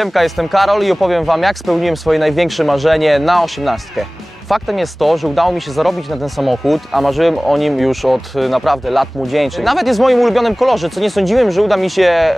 Siemka, jestem Karol i opowiem Wam, jak spełniłem swoje największe marzenie na osiemnastkę. Faktem jest to, że udało mi się zarobić na ten samochód, a marzyłem o nim już od y, naprawdę lat młodzieńczych. Nawet jest w moim ulubionym kolorze, co nie sądziłem, że uda mi się e,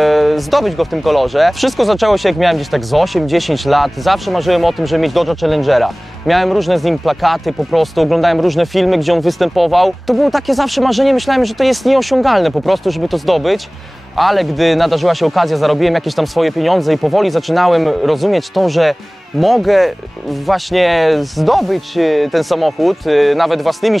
zdobyć go w tym kolorze. Wszystko zaczęło się jak miałem gdzieś tak z 8-10 lat. Zawsze marzyłem o tym, żeby mieć Dodge Challengera. Miałem różne z nim plakaty, po prostu oglądałem różne filmy, gdzie on występował. To było takie zawsze marzenie, myślałem, że to jest nieosiągalne po prostu, żeby to zdobyć ale gdy nadarzyła się okazja, zarobiłem jakieś tam swoje pieniądze i powoli zaczynałem rozumieć to, że mogę właśnie zdobyć y, ten samochód y, nawet własnymi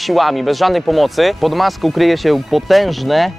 siłami, bez żadnej pomocy. Pod maską kryje się potężne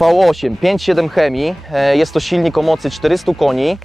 V8 5.7 chemii. E, Jest to silnik o mocy 400 koni.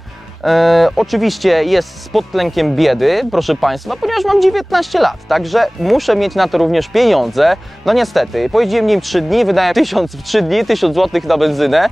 E, oczywiście jest z podtlenkiem biedy, proszę Państwa, ponieważ mam 19 lat, także muszę mieć na to również pieniądze. No niestety, pojeździłem nim 3 dni, wydałem 1000 w 3 dni, 1000 zł na benzynę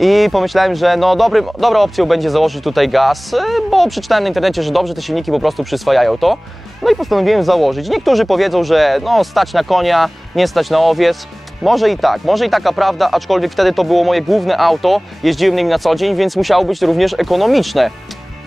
i pomyślałem, że no dobrym, dobrą opcją będzie założyć tutaj gaz, e, bo przeczytałem na internecie, że dobrze te silniki po prostu przyswajają to. No i postanowiłem założyć. Niektórzy powiedzą, że no stać na konia, nie stać na owiec. Może i tak, może i taka prawda, aczkolwiek wtedy to było moje główne auto, jeździłem nim na co dzień, więc musiało być również ekonomiczne.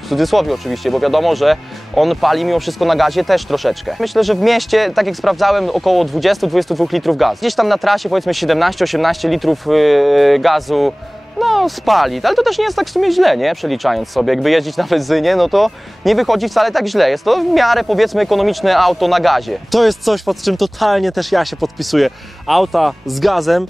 W cudzysłowie oczywiście, bo wiadomo, że on pali mimo wszystko na gazie też troszeczkę. Myślę, że w mieście, tak jak sprawdzałem, około 20-22 litrów gazu. Gdzieś tam na trasie powiedzmy 17-18 litrów yy, gazu no spali, ale to też nie jest tak w sumie źle, nie? Przeliczając sobie, jakby jeździć na benzynie, no to nie wychodzi wcale tak źle. Jest to w miarę powiedzmy ekonomiczne auto na gazie. To jest coś, pod czym totalnie też ja się podpisuję. Auta z gazem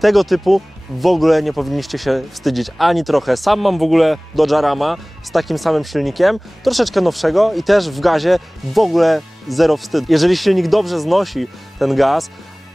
tego typu w ogóle nie powinniście się wstydzić ani trochę. Sam mam w ogóle Dodge Rama z takim samym silnikiem, troszeczkę nowszego i też w gazie w ogóle zero wstyd. Jeżeli silnik dobrze znosi ten gaz,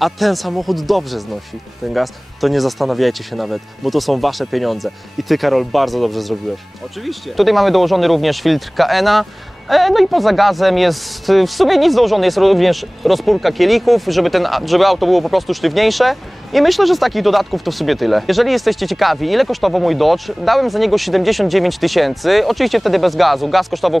a ten samochód dobrze znosi ten gaz, to nie zastanawiajcie się nawet, bo to są wasze pieniądze. I ty, Karol, bardzo dobrze zrobiłeś. Oczywiście. Tutaj mamy dołożony również filtr KN-a. E, No i poza gazem jest w sumie nic dołożone, jest również rozpórka kielichów, żeby, ten, żeby auto było po prostu sztywniejsze. I myślę, że z takich dodatków to w sumie tyle. Jeżeli jesteście ciekawi, ile kosztował mój Dodge, dałem za niego 79 tysięcy, oczywiście wtedy bez gazu. Gaz kosztował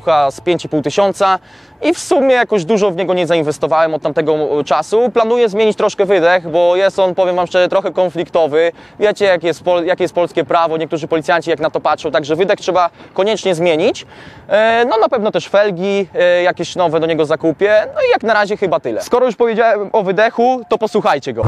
chyba z 5,5 tysiąca i w sumie jakoś dużo w niego nie zainwestowałem od tamtego czasu. Planuję zmienić troszkę wydech, bo jest on, powiem Wam szczerze, trochę konfliktowy. Wiecie, jakie jest, jakie jest polskie prawo, niektórzy policjanci jak na to patrzą, także wydech trzeba koniecznie zmienić. E, No na pewno też felgi, e, jakieś nowe do niego zakupię. No i jak na razie chyba tyle. Skoro już powiedziałem o wydechu, to posłuchajcie go.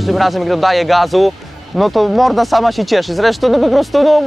Każdym razem, jak dodaję gazu, no to morda sama się cieszy. Zresztą, no po prostu, no,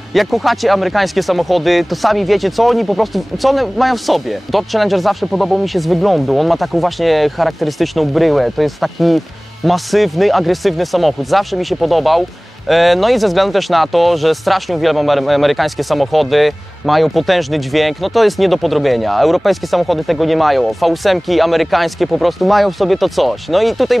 jak kochacie amerykańskie samochody, to sami wiecie, co oni po prostu, co one mają w sobie. Dodge Challenger zawsze podobał mi się z wyglądu. On ma taką właśnie charakterystyczną bryłę. To jest taki masywny, agresywny samochód. Zawsze mi się podobał. E, No i ze względu też na to, że strasznie uwielbiam amery- amerykańskie samochody, mają potężny dźwięk, no to jest nie do podrobienia. Europejskie samochody tego nie mają. V8 amerykańskie po prostu mają w sobie to coś. No i tutaj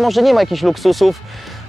może nie ma jakichś luksusów,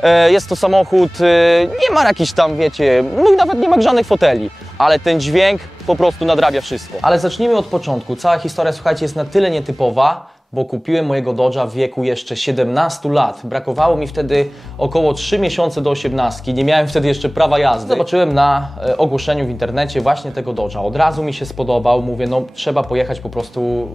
E, Jest to samochód, e, nie ma jakichś tam, wiecie, no i nawet nie ma grzanych foteli, ale ten dźwięk po prostu nadrabia wszystko. Ale zacznijmy od początku. Cała historia, słuchajcie, jest na tyle nietypowa, bo kupiłem mojego Dodge'a w wieku jeszcze 17 lat. Brakowało mi wtedy około 3 miesiące do 18. Nie miałem wtedy jeszcze prawa jazdy. Zobaczyłem na e, ogłoszeniu w internecie właśnie tego Dodge'a. Od razu mi się spodobał. Mówię, no trzeba pojechać po prostu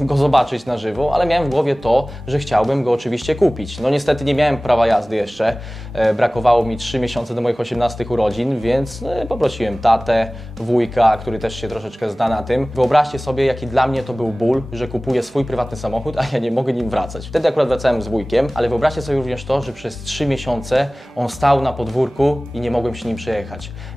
go zobaczyć na żywo, ale miałem w głowie to, że chciałbym go oczywiście kupić. No niestety nie miałem prawa jazdy jeszcze. E, Brakowało mi 3 miesiące do moich 18 urodzin, więc e, poprosiłem tatę, wujka, który też się troszeczkę zna na tym. Wyobraźcie sobie, jaki dla mnie to był ból, że kupuję swój prywatny samochód, a ja nie mogę nim wracać. Wtedy akurat wracałem z wujkiem, ale wyobraźcie sobie również to, że przez 3 miesiące on stał na podwórku i nie mogłem się nim przejechać.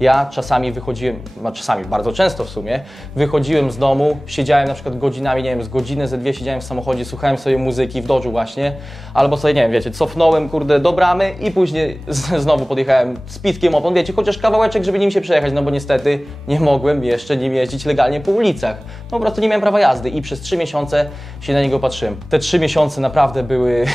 Ja czasami wychodziłem, no czasami, bardzo często w sumie, wychodziłem z domu, siedziałem na przykład godzinami, nie wiem, z godzinę, ze dwie siedziałem w samochodzie, słuchałem sobie muzyki w Dodżu właśnie, albo sobie, nie wiem, wiecie, cofnąłem, kurde, do bramy i później znowu podjechałem z pitkiem opon, wiecie, chociaż kawałeczek, żeby nim się przejechać, no bo niestety nie mogłem jeszcze nim jeździć legalnie po ulicach. No po prostu nie miałem prawa jazdy i przez trzy miesiące się na niego patrzyłem. Te trzy miesiące naprawdę były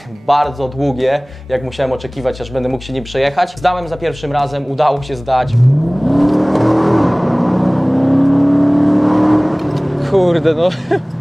bardzo długie, jak musiałem oczekiwać, aż będę mógł się nim przejechać. Zdałem za pierwszym razem, udało się zdać. Kurde, no.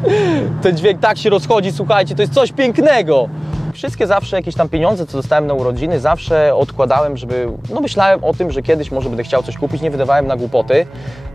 Ten dźwięk tak się rozchodzi, słuchajcie, to jest coś pięknego. Wszystkie zawsze jakieś tam pieniądze, co dostałem na urodziny, zawsze odkładałem, żeby, no myślałem o tym, że kiedyś może będę chciał coś kupić, nie wydawałem na głupoty,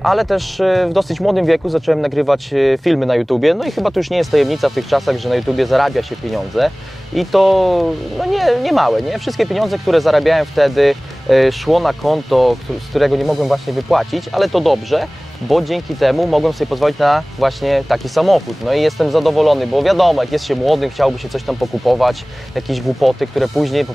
ale też e, w dosyć młodym wieku zacząłem nagrywać e, filmy na YouTubie, no i chyba to już nie jest tajemnica w tych czasach, że na YouTubie zarabia się pieniądze. I to no nie, nie małe, nie? Wszystkie pieniądze, które zarabiałem wtedy e, szło na konto, z którego nie mogłem właśnie wypłacić, ale to dobrze, bo dzięki temu mogłem sobie pozwolić na właśnie taki samochód. No i jestem zadowolony, bo wiadomo, jak jest się młodym, chciałby się coś tam pokupować, jakieś głupoty, które później po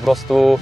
prostu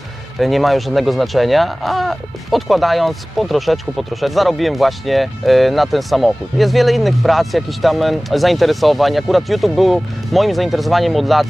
nie mają żadnego znaczenia, a odkładając po troszeczku, po troszeczku, zarobiłem właśnie e, na ten samochód. Jest wiele innych prac, jakichś tam zainteresowań. Akurat YouTube był moim zainteresowaniem od lat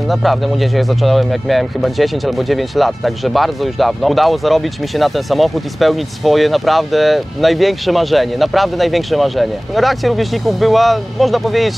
e, naprawdę młodzieńczych. Ja zacząłem jak miałem chyba 10 albo 9 lat, także bardzo już dawno. Udało zarobić mi się na ten samochód i spełnić swoje naprawdę największe marzenie, naprawdę największe marzenie. Reakcja rówieśników była, można powiedzieć,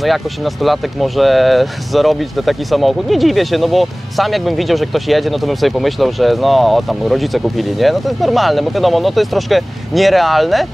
no jak 18-latek może zarobić na taki samochód? Nie dziwię się, no bo sam jakbym widział, że ktoś jedzie, no to bym sobie pomyślał, że no tam rodzice kupili, nie? No to jest normalne, bo wiadomo, no to jest troszkę nierealne,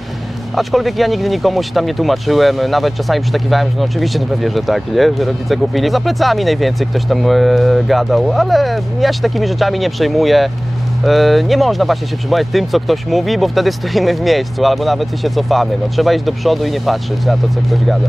Aczkolwiek ja nigdy nikomu się tam nie tłumaczyłem, nawet czasami przytakiwałem, że no oczywiście no pewnie, że tak, nie? że rodzice kupili. Za plecami najwięcej ktoś tam e, gadał, ale ja się takimi rzeczami nie przejmuję. E, nie można właśnie się przejmować tym, co ktoś mówi, bo wtedy stoimy w miejscu, albo nawet i się cofamy. No, trzeba iść do przodu i nie patrzeć na to, co ktoś gada.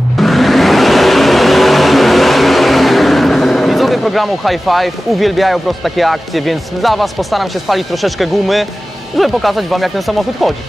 Programu High Five uwielbiają po prostu takie akcje, więc dla Was postaram się spalić troszeczkę gumy, żeby pokazać Wam, jak ten samochód chodzi.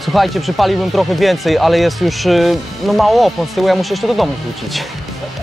Słuchajcie, przypaliłbym trochę więcej, ale jest już y, no, mało opon z tyłu, ja muszę jeszcze do domu wrócić.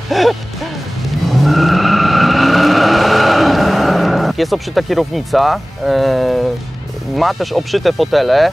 Jest oprzyta kierownica, e, ma też obszyte fotele,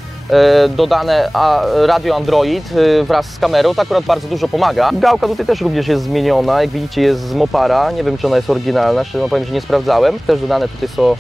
dodane a, radio Android e, wraz z kamerą, to akurat bardzo dużo pomaga. Gałka tutaj też również jest zmieniona, jak widzicie jest z Mopara, nie wiem czy ona jest oryginalna, szczerze powiem, że nie sprawdzałem. Też dodane tutaj są e,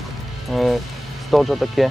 z Dodge'a takie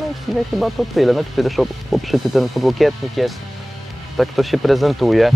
no i w sumie chyba to tyle. No tutaj też obszyty ten podłokietnik jest. Tak to się prezentuje.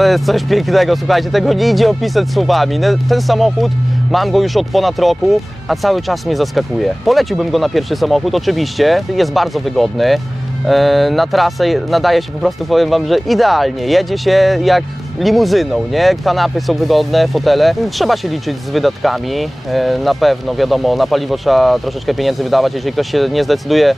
To jest coś pięknego, słuchajcie, tego nie idzie opisać słowami. Ten samochód mam go już od ponad roku, a cały czas mnie zaskakuje. Poleciłbym go na pierwszy samochód, oczywiście, jest bardzo wygodny. E, Na trasę nadaje się po prostu, powiem Wam, że idealnie. Jedzie się jak limuzyną, nie? Kanapy są wygodne, fotele. Trzeba się liczyć z wydatkami, e, na pewno, wiadomo, na paliwo trzeba troszeczkę pieniędzy wydawać. Jeżeli ktoś się nie zdecyduje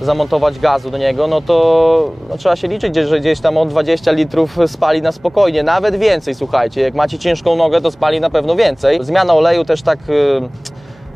zamontować gazu do niego, no to no, trzeba się liczyć, że gdzieś tam on 20 litrów spali na spokojnie, nawet więcej, słuchajcie. Jak macie ciężką nogę, to spali na pewno więcej. Zmiana oleju też tak... y,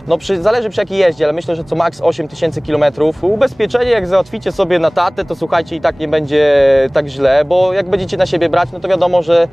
no przy, zależy przy jakiej jeździe, ale myślę, że co maks 8000 km. Ubezpieczenie jak załatwicie sobie na tatę, to słuchajcie i tak nie będzie tak źle, bo jak będziecie na siebie brać, no to wiadomo, że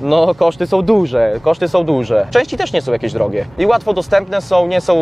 no koszty są duże, koszty są duże. Części też nie są jakieś drogie i łatwo dostępne są, nie są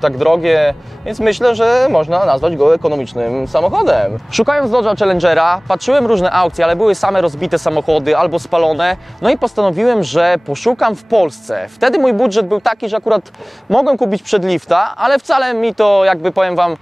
tak drogie, więc myślę, że można nazwać go ekonomicznym samochodem. Szukając Dodge'a Challengera, patrzyłem różne aukcje, ale były same rozbite samochody albo spalone, no i postanowiłem, że poszukam w Polsce. Wtedy mój budżet był taki, że akurat mogłem kupić przedlifta, ale wcale mi to, jakby powiem Wam,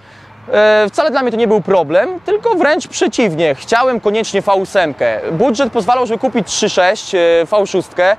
Wcale dla mnie to nie był problem, tylko wręcz przeciwnie. Chciałem koniecznie V8. Budżet pozwalał, żeby kupić 3.6 e, V6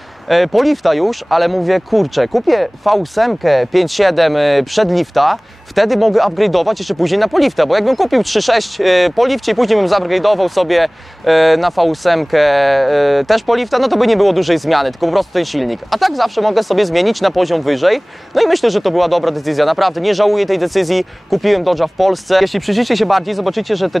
e, po lifta już, ale mówię, kurczę, kupię V8 5.7 e, przed lifta, wtedy mogę upgrade'ować jeszcze później na polifta, bo jakbym kupił 3.6 e, po lifcie i później bym zupgrade'ował sobie e, na V8 e, też po lifta, no to by nie było dużej zmiany, tylko po prostu ten silnik. A tak zawsze mogę sobie zmienić na poziom wyżej. No i myślę, że to była dobra decyzja. Naprawdę nie żałuję tej decyzji. Kupiłem Dodge'a w Polsce. Jeśli przyjrzycie się bardziej, zobaczycie, że te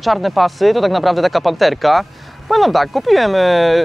czarne pasy to tak naprawdę taka panterka. Powiem tak, kupiłem e,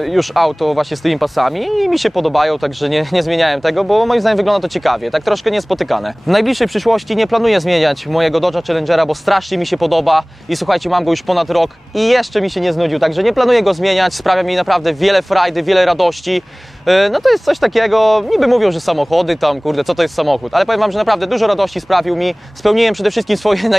już auto właśnie z tymi pasami i mi się podobają, także nie, nie zmieniałem tego, bo moim zdaniem wygląda to ciekawie, tak troszkę niespotykane. W najbliższej przyszłości nie planuję zmieniać mojego Dodge'a Challengera, bo strasznie mi się podoba i słuchajcie, mam go już ponad rok i jeszcze mi się nie znudził, także nie planuję go zmieniać, sprawia mi naprawdę wiele frajdy, wiele radości. E, No to jest coś takiego, niby mówią, że samochody tam, kurde, co to jest samochód, ale powiem wam, że naprawdę dużo radości sprawił mi, spełniłem przede wszystkim swoje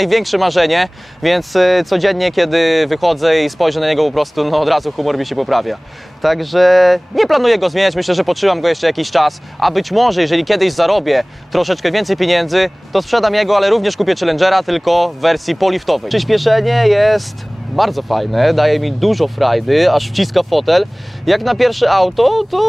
największe marzenie, więc e, codziennie, kiedy wychodzę i spojrzę na niego po prostu, no od razu humor mi się poprawia. Także nie planuję go zmieniać, myślę, że potrzymam go jeszcze jakiś czas, a być może, jeżeli kiedyś zarobię troszeczkę więcej pieniędzy, to sprzedam jego, ale również kupię Challengera, tylko w wersji poliftowej. Przyspieszenie jest bardzo fajne, daje mi dużo frajdy, aż wciska fotel. Jak na pierwsze auto, to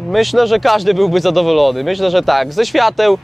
myślę, że każdy byłby zadowolony. Myślę, że tak. Ze świateł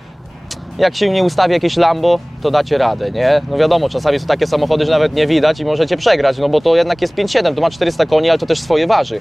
jak się nie ustawi jakieś Lambo, to dacie radę, nie? No wiadomo, czasami są takie samochody, że nawet nie widać i możecie przegrać, no bo to jednak jest 5.7, to ma 400 koni, ale to też swoje waży.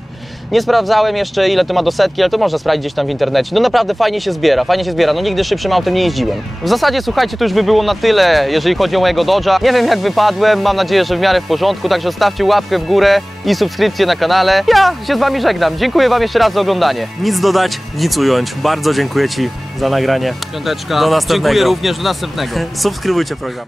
Nie sprawdzałem jeszcze, ile to ma do setki, ale to można sprawdzić gdzieś tam w internecie. No naprawdę fajnie się zbiera, fajnie się zbiera, no nigdy szybszym autem nie jeździłem. W zasadzie, słuchajcie, to już by było na tyle, jeżeli chodzi o mojego Dodge'a. Nie wiem, jak wypadłem, mam nadzieję, że w miarę w porządku, także zostawcie łapkę w górę i subskrypcję na kanale. Ja się z Wami żegnam, dziękuję Wam jeszcze raz za oglądanie. Nic dodać, nic ująć. Bardzo dziękuję Ci za nagranie. Piąteczka. Do następnego. Dziękuję również, do następnego. Subskrybujcie program.